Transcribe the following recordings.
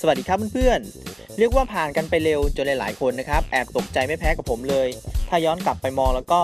สวัสดีครับเพื่อนๆ เรียกว่าผ่านกันไปเร็วจนหลายๆคนนะครับ แอบตกใจไม่แพ้กับผมเลย ถ้าย้อนกลับไปมองแล้วก็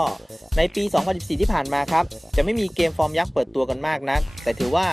ในปี 2014 ที่ผ่านมาครับ จะไม่มีเกมฟอร์มยักษ์เปิดตัวกันมากนัก แต่ถือว่า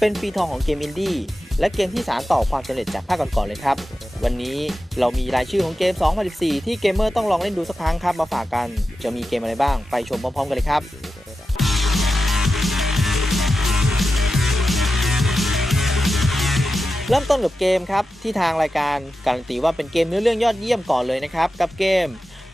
เป็นปีทองของเกมอินดี้และเกมที่สารต่อความสำเร็จจากภาคก่อนๆเลยครับ วันนี้เรามีรายชื่อของเกม 2014 ที่เกมเมอร์ต้องลองเล่นดูสักครั้งครับมาฝากกัน จะมีเกมอะไรบ้างไปชมพร้อมๆกันเลยครับ เริ่มต้นกับเกมครับ ที่ทางรายการการันตีว่าเป็นเกมเนื้อเรื่องยอดเยี่ยมก่อนเลยนะครับ กับเกม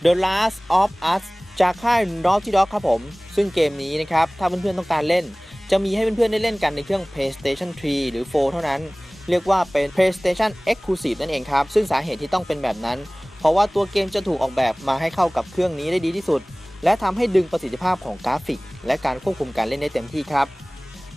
The Last of Us จากค่าย Naughty Dog ครับผม ซึ่งเกมนี้นะครับ ถ้าเพื่อนๆต้องการเล่น จะมีให้เพื่อนๆได้เล่นกันในเครื่อง PlayStation 3 หรือ 4 เท่านั้น เรียกว่าเป็น PlayStation Exclusive นั่นเองครับ ซึ่งสาเหตุที่ต้องเป็นแบบนั้น เพราะว่าตัวเกมจะถูกออกแบบมาให้เข้ากับเครื่องนี้ได้ดีที่สุด และทำให้ดึงประสิทธิภาพของกราฟิก และการควบคุมการเล่นได้เต็มที่ครับ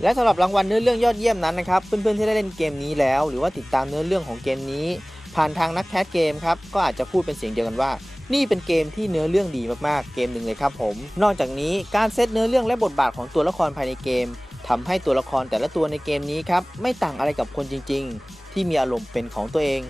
และสำหรับรางวัลเนื้อเรื่องยอดเยี่ยมนั้นนะครับ เพื่อนๆที่ได้เล่นเกมนี้แล้ว หรือว่าติดตามเนื้อเรื่องของเกมนี้ ผ่านทางนักแคสเกมครับก็อาจจะพูดเป็นเสียงเดียวกันว่า นี่เป็นเกมที่เนื้อเรื่องดีมากๆเกมหนึ่งเลยครับผม นอกจากนี้การเซตเนื้อเรื่องและบทบาทของตัวละครภายในเกมทำให้ตัวละครแต่ละตัวในเกมนี้ครับไม่ต่างอะไรกับคนจริง ๆ ที่มีอารมณ์เป็นของตัวเอง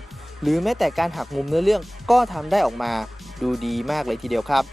หรือแม้แต่การหักมุมเนื้อเรื่องก็ทำได้ออกมา ดูดีมากเลยทีเดียวครับ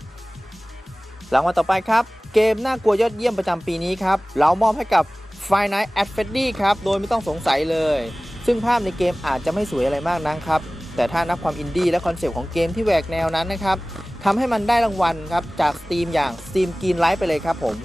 รางวัลต่อไปครับ เกมน่ากลัวยอดเยี่ยมประจำปีนี้ครับ เรามอบให้กับ f i n i g h t at Freddy ครับ โดยไม่ต้องสงสัยเลย ซึ่งภาพในเกมอาจจะไม่สวยอะไรมากนักครับ แต่ถ้านับความอินดี้และคอนเซปต์ของเกมที่แหวกแนวนั้นนะครับทำให้มันได้รางวัลครับ จาก Steam อย่าง Steam Green Light ไปเลยครับผม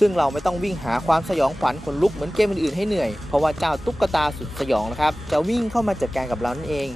ซึ่งเราไม่ต้องวิ่งหาความสยองขวัญขนลุกเหมือนเกมอื่นๆให้เหนื่อย เพราะว่าเจ้าตุ๊กตาสุดสยองนะครับ จะวิ่งเข้ามาจัดการกับเรานั่นเอง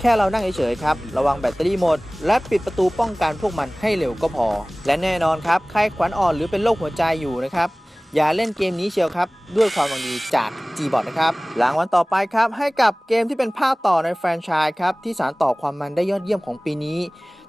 แค่เรานั่งเฉยๆครับ ระวังแบตเตอรี่หมด และปิดประตูป้องกันพวกมันให้เร็วก็พอ และแน่นอนครับใครขวัญอ่อนหรือเป็นโรคหัวใจอยู่นะครับ อย่าเล่นเกมนี้เชียวครับ ด้วยความหวังดีจาก G-Bot นะครับรางวัลต่อไปครับ ให้กับเกมที่เป็นภาคต่อในแฟรนไชส์ครับ ที่สารต่อความมันได้ยอดเยี่ยมของปีนี้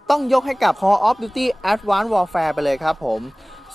ต้องยกให้กับ Call of Duty Advanced Warfare ไปเลยครับผม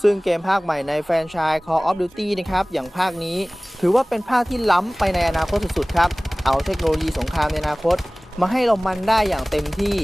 ซึ่งเกมภาคใหม่ในแฟรนไชส์ Call of Duty นะครับอย่างภาคนี้ ถือว่าเป็นภาคที่ล้ำไปในอนาคตสุดๆครับเอาเทคโนโลยีสงครามในอนาคต มาให้เรามันได้อย่างเต็มที่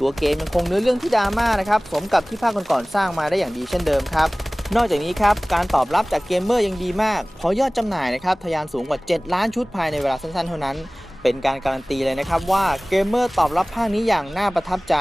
ตัวเกมยังคงเนื้อเรื่องที่ดราม่านะครับสมกับที่ภาคก่อนๆสร้างมาได้อย่างดีเช่นเดิมครับนอกจากนี้ครับการตอบรับจากเกมเมอร์ยังดีมากเพราะยอดจำหน่ายนะครับทะยานสูงกว่า 7 ล้านชุดภายในเวลาสั้นๆ เท่านั้น เป็นการการันตีเลยนะครับว่าเกมเมอร์ตอบรับภาคนี้อย่างน่าประทับใจ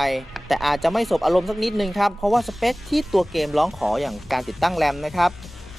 แต่อาจจะไม่สบอารมณ์สักนิดนึงครับเพราะว่าสเปคที่ตัวเกมร้องขออย่างการติดตั้งแรมนะครับ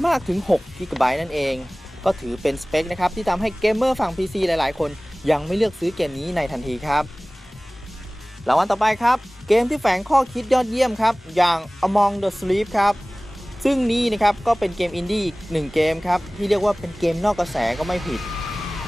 มากถึง6 g b นั่นเอง ก็ถือเป็นสเปคนะครับที่ทำให้เกมเมอร์ฝั่ง PC หลายๆ คน ยังไม่เลือกซื้อเกมนี้ในทันทีครับรางวัลต่อไปครับ เกมที่แฝงข้อคิดยอดเยี่ยมครับ อย่าง Among the Sleep ครับ ซึ่งนี้นะครับก็เป็นเกมอินดี้หนึ่งเกมครับ ที่เรียกว่าเป็นเกมนอกกระแสก็ไม่ผิด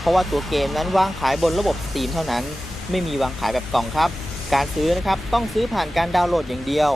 เพราะว่าตัวเกมนั้นวางขายบนระบบ Steam เท่านั้น ไม่มีวางขายแบบกล่องครับ การซื้อนะครับต้องซื้อผ่านการดาวน์โหลดอย่างเดียว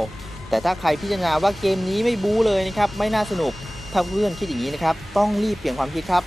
แต่ถ้าใครพิจารณาว่าเกมนี้ไม่บู๊เลยนะครับไม่น่าสนุกถ้าเพื่อนคิดอย่างนี้นะครับต้องรีบเปลี่ยนความคิดครับ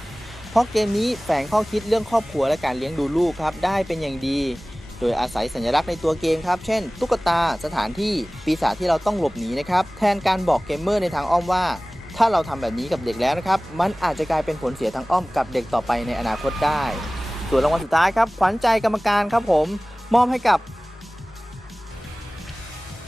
เพราะเกมนี้แฝงข้อคิดเรื่องครอบครัวและการเลี้ยงดูลูกครับได้เป็นอย่างดี โดยอาศัยสัญลักษณ์ในตัวเกมครับ เช่น ตุ๊กตาสถานที่ปีศาจที่เราต้องหลบหนีนะครับแทนการบอกเกมเมอร์ในทางอ้อมว่า ถ้าเราทำแบบนี้กับเด็กแล้วนะครับมันอาจจะกลายเป็นผลเสียทางอ้อมกับเด็กต่อไปในอนาคตได้ ส่วนรางวัลสุดท้ายครับขวัญใจกรรมการครับผมมอบให้กับ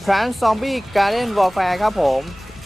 Trans Zombie Garden Warfare ครับผม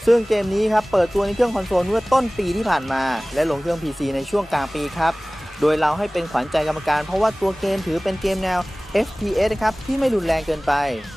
ซึ่งเกมนี้ครับเปิดตัวในเครื่องคอนโซลเมื่อต้นปีที่ผ่านมา และลงเครื่อง PC ในช่วงกลางปีครับโดยเราให้เป็นขวัญใจกรรมการ เพราะว่าตัวเกมถือเป็นเกมแนว FPS นะครับที่ไม่รุนแรงเกินไป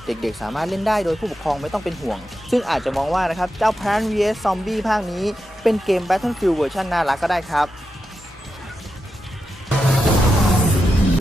เด็กๆ สามารถเล่นได้โดยผู้ปกครองไม่ต้องเป็นห่วง ซึ่งอาจจะมองว่านะครับเจ้า Plan vs Zombie ภาคนี้เป็นเกม Battlefield เวอร์ชันน่ารักก็ได้ครับ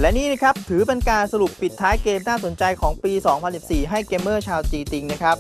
และนี่นะครับถือเป็นการสรุปปิดท้ายเกมน่าสนใจของปี 2014 ให้เกมเมอร์ชาวจีติงนะครับ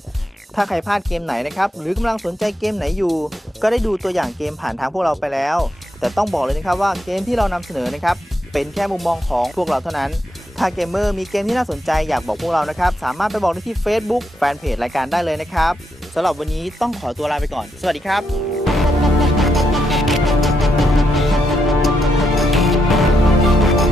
ถ้าใครพลาดเกมไหนนะครับ หรือกำลังสนใจเกมไหนอยู่ ก็ได้ดูตัวอย่างเกมผ่านทางพวกเราไปแล้ว แต่ต้องบอกเลยนะครับว่าเกมที่เรานำเสนอนะครับ เป็นแค่มุมมองของพวกเราเท่านั้น ถ้าเกมเมอร์มีเกมที่น่าสนใจอยากบอกพวกเรานะครับ สามารถไปบอกได้ที่ Facebook แฟนเพจรายการได้เลยนะครับสำหรับวันนี้ต้องขอตัวลาไปก่อน สวัสดีครับ